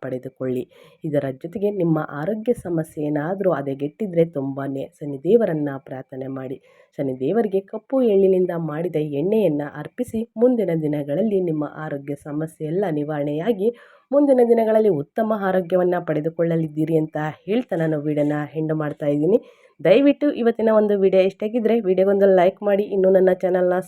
ಪಡೆದುಕೊಳ್ಳಿ. ಇದರ ಜೊತೆಗೆ ನಿಮ್ಮ ಆರೋಗ್ಯ ಸಮಸ್ಯೆ ಏನಾದರೂ ಹದಗೆಟ್ಟಿದ್ರೆ ತುಂಬಾ ಸನ್ನಿದೇವರನ್ನು ಪ್ರಾರ್ಥನೆ ಮಾಡಿ. ಶನಿ ದೇವರಿಗೆ ಕಪ್ಪು ಎಳ್ಳಿನಿಂದ ಮಾಡಿದ ಎಣ್ಣೆಯನ್ನು ಅರ್ಪಿಸಿ ಮುಂದಿನ ದಿನಗಳಲ್ಲಿ ನಿಮ್ಮ ಆರೋಗ್ಯ ಸಮಸ್ಯೆ ಎಲ್ಲ ನಿವಾರಣೆಯಾಗಿ ಮುಂದಿನ ದಿನಗಳಲ್ಲಿ ಉತ್ತಮ ಆರೋಗ್ಯವನ್ನು ಪಡೆದುಕೊಳ್ಳಲಿದ್ದೀರಿ ಅಂತ ಹೇಳ್ತಾ ನಾನು ವೀಡಿಯೋನ ಹೆಂಡು ಮಾಡ್ತಾ ಇದ್ದೀನಿ. ದಯವಿಟ್ಟು ಇವತ್ತಿನ ಒಂದು ವಿಡಿಯೋ ಇಷ್ಟಾಗಿದ್ದರೆ ವಿಡಿಯೋಗೊಂದು ಲೈಕ್ ಮಾಡಿ. ಇನ್ನೂ ನನ್ನ ಚಾನಲ್ನ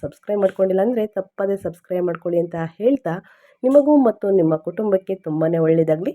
ಸಬ್ಸ್ಕ್ರೈಬ್ ಮಾಡ್ಕೊಂಡಿಲ್ಲ ಅಂದರೆ ತಪ್ಪದೇ ಸಬ್ಸ್ಕ್ರೈಬ್ ಮಾಡ್ಕೊಳ್ಳಿ ಅಂತ ಹೇಳ್ತಾ ನಿಮಗೂ ಮತ್ತು ನಿಮ್ಮ ಕುಟುಂಬಕ್ಕೆ ತುಂಬಾ ಒಳ್ಳೆಯದಾಗಲಿ.